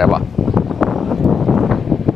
แล้วบ่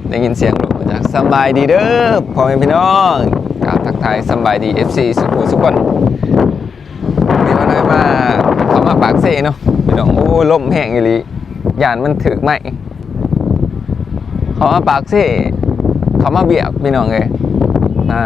ได้ยินเสียงลูกมาจากสบายดีเด้อพ่อแม่พี่น้องกราบทักทายสบายดี FC สุขุมสุขคนเดี๋ยวได้มาเขามาปากเซเนาะพี่น้องโอ้ลมแห้งอีหลียานมันถึกไหมเขามาปากเซเขามาเบียกพี่น้องเลยมา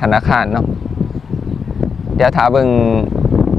ธนาคารเนาะเดี๋ยวถามเบิ่ง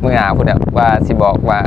มือหนาพูดว่าสิบอกว่า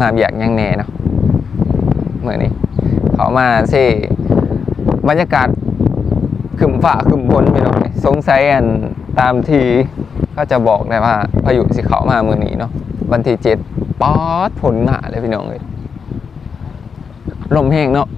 มาเบียกยังแน่เนาะเมื่อนี้ เขามาเซบรรยากาศขึ้นฝ่าขึ้นบนพี่น้องสงสัยอันตามที่ก็จะบอกได้ว่าพายุสิเขามาเมื่อนี้เนาะวันที่เจ็ดป๊อดผลหนาเลยพี่น้องเลยลมแห้งเนาะ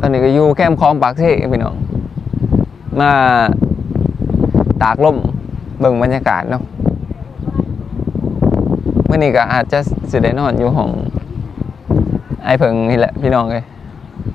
ตอนนี้ก็อยู่แคมคลองปากเซ่พี่น้อง มาตากลมเบิ่งบรรยากาศเนาะเมื่อนี้ก็อาจจะสิได้นอนอยู่ห้อง ไอ้เพิงนี่แหละพี่น้องเลย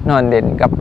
นอนเด่นกับ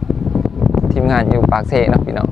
ทีมงานอยู่ปากเซ่เนาะพี่น้อง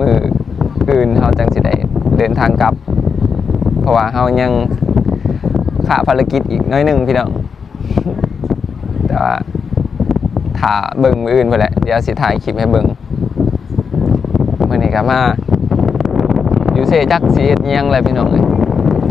มืออื่นเขาจังสิได้เดินทางกลับ เพราะว่าเขายังขาภารกิจอีกน้อยหนึ่งพี่น้องแต่ว่าถ่าเบิ่งมืออื่นไปแหละเดี๋ยวสิถ่ายคลิปให้เบิ่งมื่อนี้ก็มาอยู่เซจักสีเฮ็ดยังอะไรพี่น้องเลย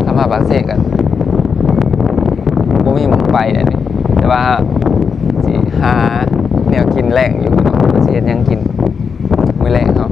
เข้ามาปากเซ่กัน มีมองไปอันนี้แต่ว่าสิหาแนวกินแรงอยู่เนาะสิเฮ็ดหยังกินมือแรงเนาะ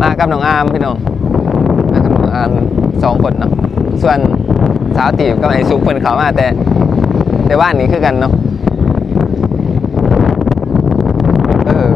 มากับน้องอามพี่น้องมากับน้องอามสองคนเนาะส่วนสาวตีบกับไอ้ซุกเพิ่นเขามาแต่ แต่บ้านี้คือกันเนาะเออ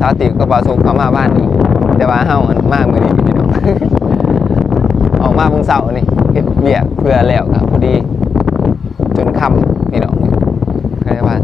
สาวตีบกับบาซุกเข้ามาบ้านนี้แต่ว่าเฮาอันมามื้อนี้พี่น้องออกมาเพิ่งเสาร์นี่ เฮ็ดเบียกเพื่อแล้วครับพอดี จนค่ำพี่น้องก็เลยว่า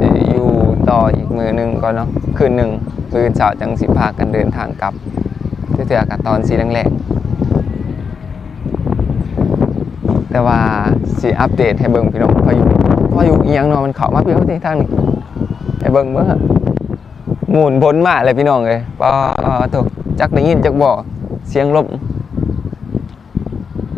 จะอยู่ต่ออีกมือหนึ่งก่อนเนาะคืนหนึ่งคืนเสาจังสิพากันเดินทางกลับเทื่อกับตอนสีแรงๆแต่ว่าสิอัปเดตให้เบิ่งพี่น้องพายุพายุอียังนาะมันเขามาเพียงที่ทางนี้ให้เบิ่งเบิ่งอะหมุนพ้นมาเลยพี่น้องเลยป้าโตจักได้ยินจักบ่เสียงลม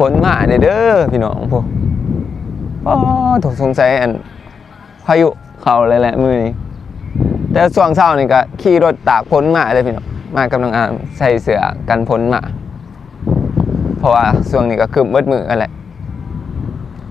ฝนมาเด้อพี่น้องพวกอ๋อถูกสงสัยอันพายุเข้าเลยแหละมือนี้แต่ช่วงเช้านี่ก็ขี่รถตากฝนมาเลยพี่น้องมากับน้องามใส่เสื้อกันฝนมาเพราะว่าช่วงนี้ก็คือมเบิดมือกันแหละ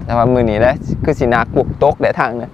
แต่ว่ามือนี้แหล้วคือสินักบุกตกแต่ทางเนี่ย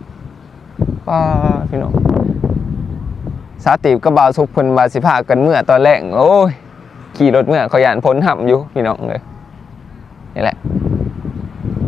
ป้าพี่น้องสาติบกับาวสุกพนว่าสิพากันเมื่อตอนแรกโอ้ยขี่รถเมื่อขยานพ้นห่ำอยู่พี่น้องเลย นี่แหละ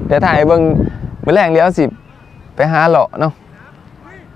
เดี๋ยวถ่ายเบิ่งมื้อแรงเดี๋ยวสิไปหาเลาะเนาะ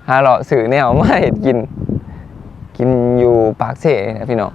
หาเลาะสื่อแนวมาเห็ดกิน กินอยู่ปากเซ่นะพี่น้อง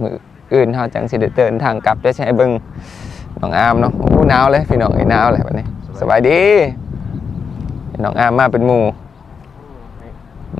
มืออื่นเฮาจังสิได้เดินทางกลับได้ใช้เบิ่งน้องอามเนาะโอ้หนาวเลยพี่น้องไอ้หนาวเลยบัดนี้สบายดีน้องอามมาเป็นหมู่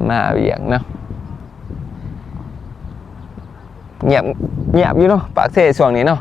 มาเวียงเนาะเงียบเงียบอยู่เนาะปากเซ่ช่วงนี้เนาะ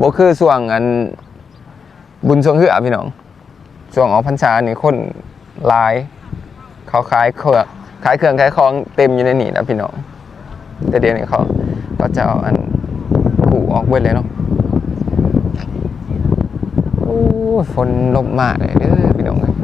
บ่คือส่วงอันบุญสวงคือพี่น้องส่วงออกพรรษานี่คนหลาย เขาขายเครื่องขายเครื่องขายของเต็มอยู่ในนี่นะพี่น้อง แต่เดี๋ยวนี้เขาก็จะเอาอันกูออกเว้นเลยเนาะโอ้ฝนลมมากเลยเด้อพี่น้องเอ้ย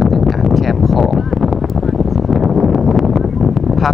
บรรยากาศแคมป์ของ พั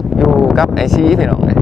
กับไอซีพี่น้องเลย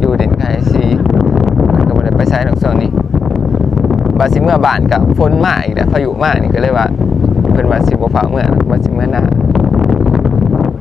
อยู่เด่นกับไอซีก็ไม่ได้ไปใช้ดอกส่วนนี้บาสิเมื่อบานกับฝนมาอีกแล้วพายุมานี่ก็เลยว่าเพิ่นว่าสิบ่ฟ้าเมื่อบาสิเมื่อหน้า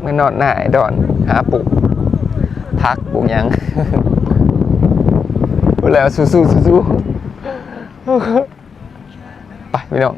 เมื่อนอนหน้าไอ้ดอนหาปลูกพักปลูกยังพูดแล้วสู้ๆสู้ๆไปพี่น้อง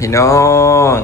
พี่น้อง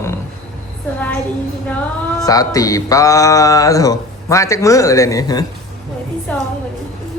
สบายดีพี่น้องสาวตีป้าโถมาจากมือเลยนี่ฮะมือที่สองเหมือน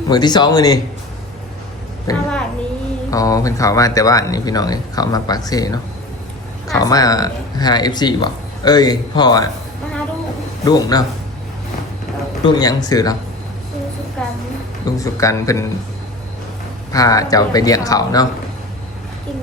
มือที่สองมือนี่เป็นตลาดนี้อ๋อเป็นเขามาแต่บ้านนี่พี่น้องเอ้ยเขามาปากเซ่เนาะเขามาหาเอฟซีบอกเอ้ยพ่ออะมาหาลูกลุงเนาะลุงยังสื่อเราซื้อสุกันลุงสุกันเป็นพาเจ้าไปเลี้ยงเขาเนาะกิน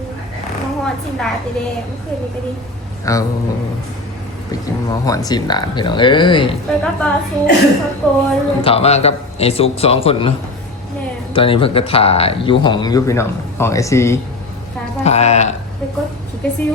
มะฮอดชิมดาตีแดงเมื่อคืนนี้ก็ดีเอา ไปกินหมอหอนสินดานพี่น้องเอ้ยไปกับปลาซูตะโกนเลยถามมากับไอ้ซุกสองคนเนาะแม่ตอนนี้เพิ่งกระถ่ายอยู่ห้องอยู่พี่น้องห้องไอซีตาพาไปกดขี่กระซิว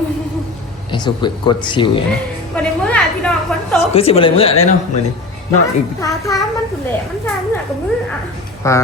ไอ้ซุกไปกดซิวอยู่นะวันนี้เมื่อพี่น้องฝนตกคือสิบอะไรเมื่อได้เนาะมือนี้นอกอีกทาท้ามันสุดแหละมันทาเมื่อกับมืออะปลา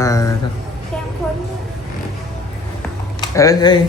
แกมคนเนี่ยเอ้ยเอ้ย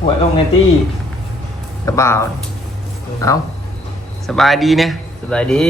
หัวลงในตี้กระเป๋า เอาสบายดีเนี่ยสบายดี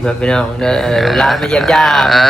เพื่อนพี่น้องเด้อร้านมาเยี่ยมยามอ่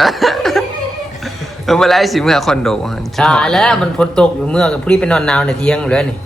เออมาไล่สิเมื่อคอนโดหั่นใช่แล้วมันฝนตกอยู่เมื่อกับพรี่ไปนอนนาวในเที่ยงอยู่แล้วนี่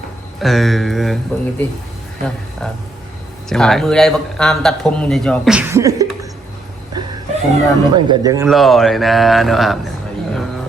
เออเบิ่งนี่ติเนาะอ่าจังขาไรมือได้บักอามตัดผมในจอบผมงามเลยมันก็ยังรอเลยนะเนาะอาบเนี่ยเออ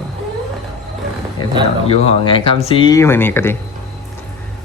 เห็นพี่น้องอยู่ห้องไงคำซีมือนี้ก็ดิ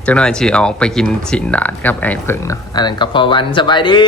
จังหน่อยฉีออกไปกินสินดาดกับไอ้เพิ่งเนาะอันนั้นก็พอวันสบายดี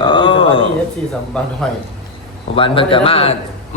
โอ้เอฟซีสัมบันหอยพอวันเพิ่งจะมา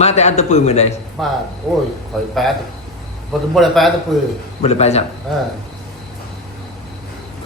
มาแต่อันตะปืนมือใดมาโอ้ยหอยแป๊ดบนบนแป๊ดตะปือบริไปจับเออ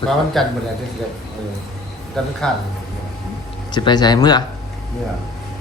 มาวันจันทร์หมดแล้วที่เด็กเออจันทร์ขันจะไปใช้เมื่อเนี่ย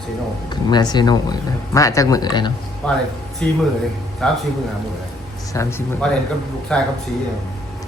ซีโน่ถึงเมื่อเซโนอีกแล้วมาจากมือเลยเนาะมาเลยสี่หมื่นเลยสามสี่หมื่นหาหมื่นเลยสามสิบมือมาเรียนกับลูกชายกับสีเนี่ย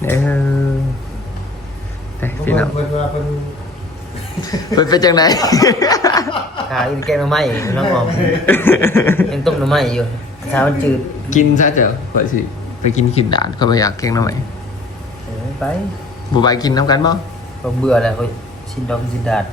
เออแต่พี่น้องเพิ่นว่าเพิ่นเป็นเป็นจังไหนขาอีแกงหน่อไม้น้องออมยังต้มหน่อไม้อยู่ถ้ามันจืดกินซะเจอะเปิดสิไปกินขิมดาดเขาไปอยากเก่งหน่อยเออไปบุบายกินน้ำกันบ่ก็เบื่อแล้วเฮ้ยชินดองชินดาด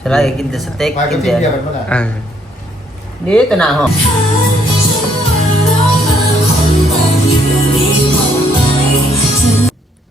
สไลด์กินแต่สเต็กมากิกันนที่แต่เดียวกันเมื่อไหร่เออนี่ตัวหน้าห้อง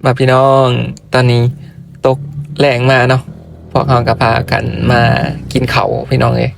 มาพี่น้องตอนนี้ตกแรงมาเนาะพวกเขาก็พากันมากินเขาพี่น้องเอย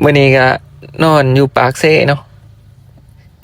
เมื่อนี้ก็นอนอยู่ปากเซ่เนาะ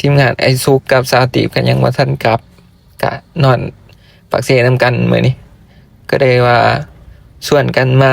ทีมงานไอซุกกับซาตีบกันยังว่าท่านกลับกะนอนปากเซ่นำกันเมื่อนี้ก็เลยว่าส่วนกันมา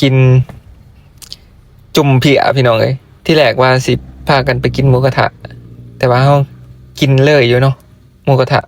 กิน จุ่มเพียพี่น้องเอ้ยที่แรกว่าสิพากันไปกินหมูกระทะ แต่ว่าเขากินเลยอยู่เนาะหมูกระทะ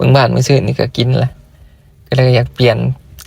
เบิ่งบ้านมื้อซื่อนี่ก็กินแหละก็เลยอยากเปลี่ยน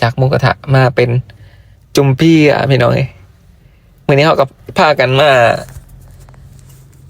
จากหมูกระทะมาเป็นจุ่มพียพี่น้องเอ้ยมื้อนี้เขาก็พากันมา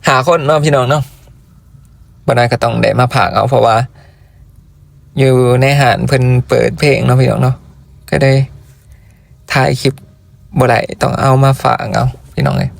หาคนเนาะพี่น้องเนาะบ่ได้ก็ต้องได้มาผากเอาเพราะว่า อยู่ในหานเพิ่นเปิดเพลงเนาะพี่น้องเนาะก็ได้ถ่ายคลิปบ่ได้ต้องเอามาฝากเอาพี่น้องเอ้ย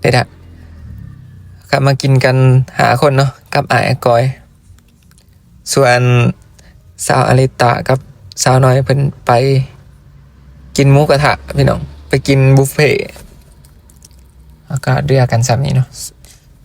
ได้ดะกลับมากินกันหาคนเนาะกับอายอากอย ส่วนสาวอลิตากับสาวน้อยเพิ่นไปกินหมูกระทะพี่น้องไปกินบุฟเฟ่แล้วก็เรียกกันซ้ำนี้เนาะ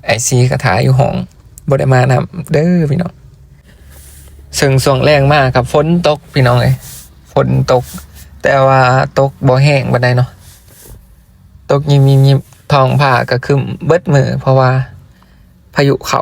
ไอซีกระถาอยู่ห้องบ่ได้มานำเด้อพี่น้องซึ่งส่วงแรงมากครับฝนตกพี่น้องเลยฝนตก แต่ว่าตกบ่แห้งบันไดเนาะตกยิมยิมยิมทองผ่าก็คือเบิดมือเพราะว่าพายุเขา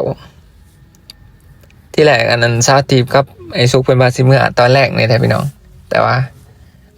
ที่แรกอันนั้นซาตีบกับไอ้ซุกเป็นบาซิเมื่อตอนแรกเนี่ยแท้พี่น้อง แต่ว่า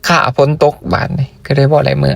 ข้าฝนตกบานนี่ก็ได้บ่อะไรเมื่อ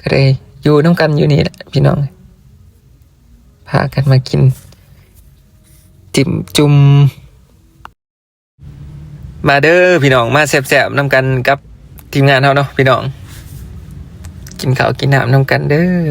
ก็ได้อยู่น้ำกันอยู่นี่แหละพี่น้องพากันมากิน จิ่มจุ่มมาเด้อพี่น้องมาแซ่บๆน้ำกันกับทีมงานเขาเนาะพี่น้อง กินข้าวกินน้ำน้ำกันเด้อ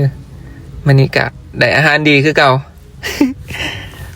มันนี่กะได้อาหารดีคือเก่า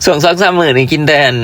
ส่วนสองสามมื้อนี่กินแต่อัน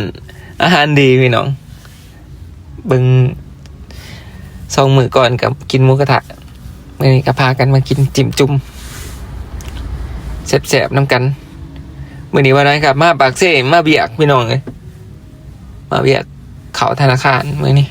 อาหารดีพี่น้องบิ่งสองมือก่อนกับกินหมูกระทะเมื่อนี้ก็พากันมากินจิ้มจุ่มแซ่บๆน้ำกันเมื่อนี้วันนั้นครับ มาปากเซ่มาเบียกพี่น้องเลยมาเบียกเขาธนาคารเมื่อนี้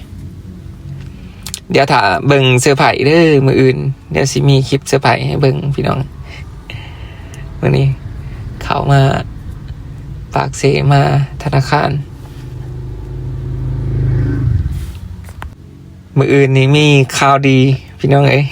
เดี๋ยวถ้าเบิ่งเสื้อไผ่เด้อมืออื่น เดี๋ยวสิมีคลิปเสื้อไผ่ให้เบิ่งพี่น้องเมื่อนี้เขามา ปากเสมาธนาคาร มืออื่นนี้มีข่าวดี พี่น้องเอ้ย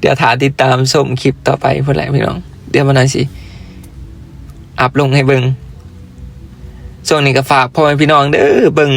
เดี๋ยวถาติดตามชมคลิปต่อไปพูดแหละพี่น้อง เดี๋ยวมาหน่อยสิอัพลงให้เบิงช่วงนี้ก็ฝากพ่อแม่พี่น้องเด้อเบิง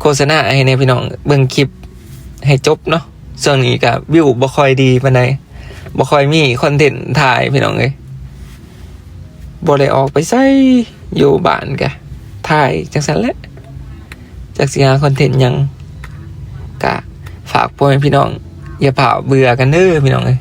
โฆษณาให้ในพี่น้อง เบิงคลิปให้จบเนาะช่วงนี้ก็วิวบ่ค่อยดีปานใดบ่ค่อยมีคอนเทนต์ถ่ายพี่น้องเอ้ย บ่ได้ออกไปไสอยู่บ้านกะถ่ายจังซั่นแหละจักสิหาคอนเทนต์ยังกะฝากพ่อแม่พี่น้อง อย่าเผาเบื่อกันเด้อพี่น้องเอ้ย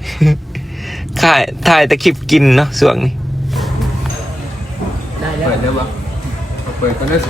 ถ่ายถ่ายแต่คลิปกินเนาะส่วงนี้ได้แล้วเปิดได้ปะเปิดก่อนได้สิ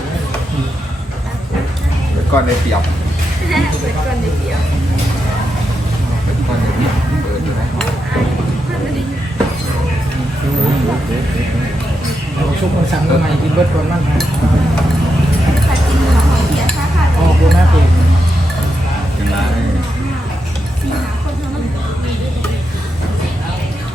เปิดก่อนได้เปียบเปิดก่อนในเดียวเปิดก่อนได้เปียบเปิดอยู่นะ เราชุบมันสั่งมาใหม่กินเบิดก่อนมั่งฮะถ้ากินหอมเสียค่าขาดอ๋อโบน่าเองกันเลยสี่หาคนเท่านั้น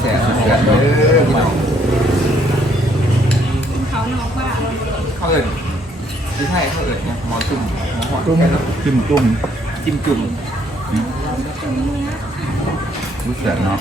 แสบสุดแสบเลยพี่น้องเขาน้องว่าเขาเอิญที่ไทยเขาเอิญเนี่ยหมอจุ่มหมอหอดตุ้มจุ่มจุ่มจิ้มจุ่มรู้สึกเนาะ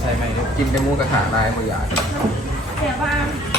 ใช่ไหมกินแต่หมูกระถางลายเขาอยากแต่ว่า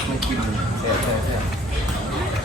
ไม่กินแซ่บแซ่บแซ่บ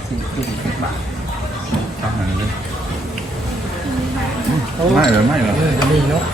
จิ้มจุ่มขึ้นมาอาหารเลยไม่เหรอไม่เหรอเออจะมีเนาะ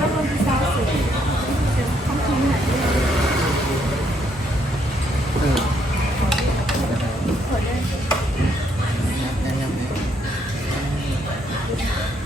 ถ้าคนที่เศร้าสุดต้องกินไหน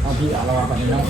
เอาพี่เอาละวะปันนี้เนาะ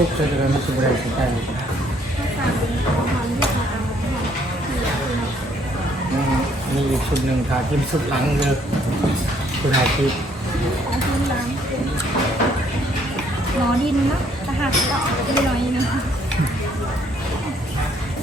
เอาชุบใส่เลยมันสุกได้สุกได้มีอีกชุดหนึ่งค่ะจิ้มสุดหลังเลยคุณหายคิดของพื้นร้านเป็นอดินนะทหารก็ออกไปหน้อยนึง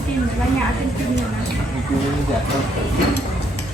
ดินระยะเป็นดินอยู่นะ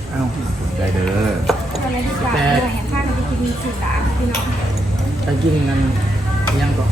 เอาใจเด้อตอนแรกที่จ่ายเห็นข้างมันจะกินสีตาพี่น้องไปกินนั่น ยังก็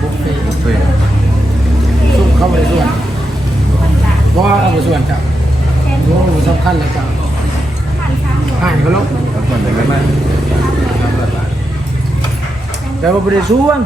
บุฟเฟ่ต์เพื่ซุปเข้าไปส่วนเพราะว่าเอาไปส่วนจ้ะแค่โอ้โหสำคัญเลยจ้ะพันสามร้อยอ่านเขาลบแล้วคนเป็นไหมแต่ว่าบริส่วน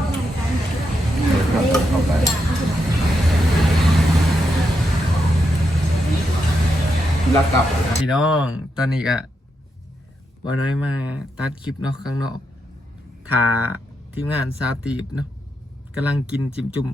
รักกลับพี่น้องตอนนี้ก็บอน้อยมาตัดคลิปนาะข้างนอกทา ทีมงานซาตีบเนาะกำลังกินจิ้มจุ่ม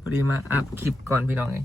พอดีมาอัพคลิปก่อนพี่น้องไง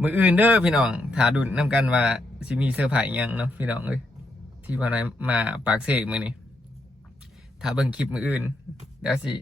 มืออื่นเด้อพี่น้องถาดุนนำกันว่าสิมีเซอร์ไพรส์หยังเนาะพี่น้องเอ้ยที่บอน้อยมาปากเสกมือนี้ถ้าเบิ่งคลิปมืออื่นเดี๋ยวสิ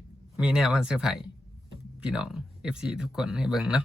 มีแนวมันเซอร์ไพรส์พี่น้อง FC ทุกคนให้เบิ่งเนาะ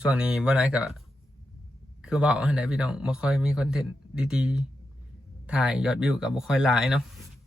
ช่วงนี้บอน้อยก็คือบอกว่าไหนพี่น้องบ่ค่อยมีคอนเทนต์ดีๆถ่ายยอดวิวกับบ่ค่อยหลายเนาะ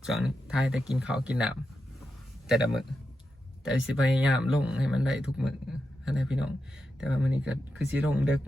ช่วงนี้ถ่ายแต่กินข้าวกินน้ำ แต่ละมือแต่สิพยายามลงให้มันได้ทุกมือให้ได้พี่น้อง แต่ว่ามันนี้ก็คือสิลงเด็ก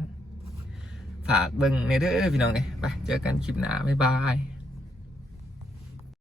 ฝากเบิ่งในเด้อพี่น้องเอ้ยไปเจอกันคลิปหน้าบ๊ายบาย